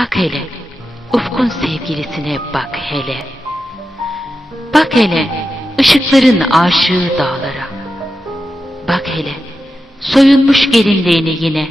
Bak hele, ufkun sevgilisine bak hele. Bak hele, ışıkların aşığı dağlara. Bak hele, soyunmuş gelinliğini yine.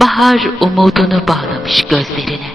Bahar umudunu bağlamış gözlerine.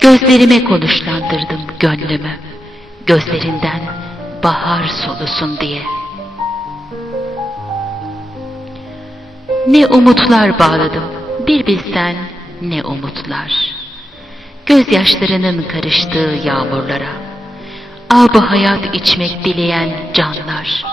Gözlerime konuşlandırdım gönlümü. Gözlerinden bahar solusun diye. Ne umutlar bağladım bir bilsen ne umutlar. Gözyaşlarının karıştığı yağmurlara. Abı hayat içmek dileyen canlar.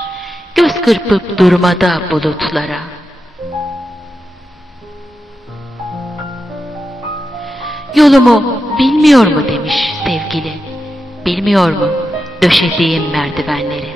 Göz kırpıp durmada bulutlara. Yolumu bilmiyor mu demiş sevgili. Bilmiyor mu döşediğim merdivenleri.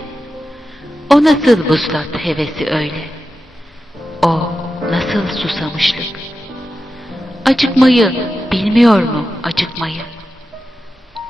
O nasıl vuslat hevesi öyle. Nasıl susamışlık. Acıkmayı bilmiyor mu acıkmayı?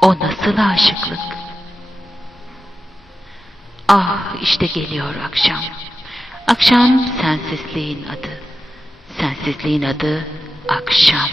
O nasıl aşıklık? Ah işte geliyor akşam. Akşam sensizliğin adı. Sensizliğin adı akşam.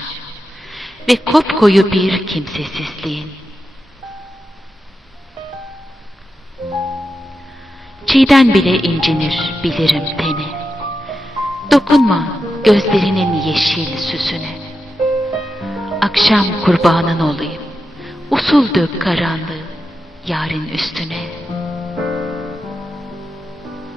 Ve kopkoyu bir kimsesizliğin. Çiğden bile incinir bilirim teni. Dokunma gözlerinin yeşil süsüne. Akşam kurbanın olayım. Usul dök karanlığı yarın üstüne.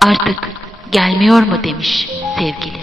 Artık gelmiyor mu demiş sevgili.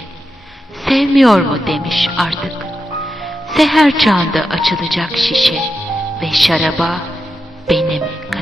Sevmiyor mu demiş artık. Seher çağında açılacak şişe ve şaraba benim katık.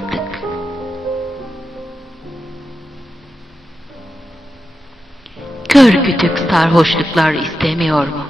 Kör kütük sarhoşluklar istemiyor mu?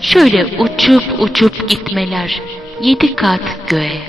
Şöyle uçup uçup gitmeler yedi kat göğe.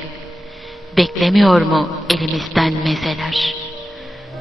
Beklemiyor mu elimizden mezeler?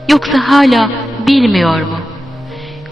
Yoksa hala bilmiyor mu?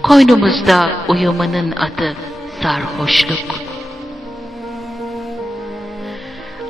Koynumuzda uyumanın adı sarhoşluk.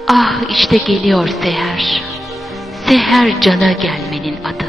Ah işte geliyor seher. Seher cana gelmenin adı.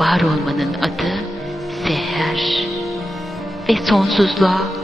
Var olmanın adı seher. Ve sonsuzluğa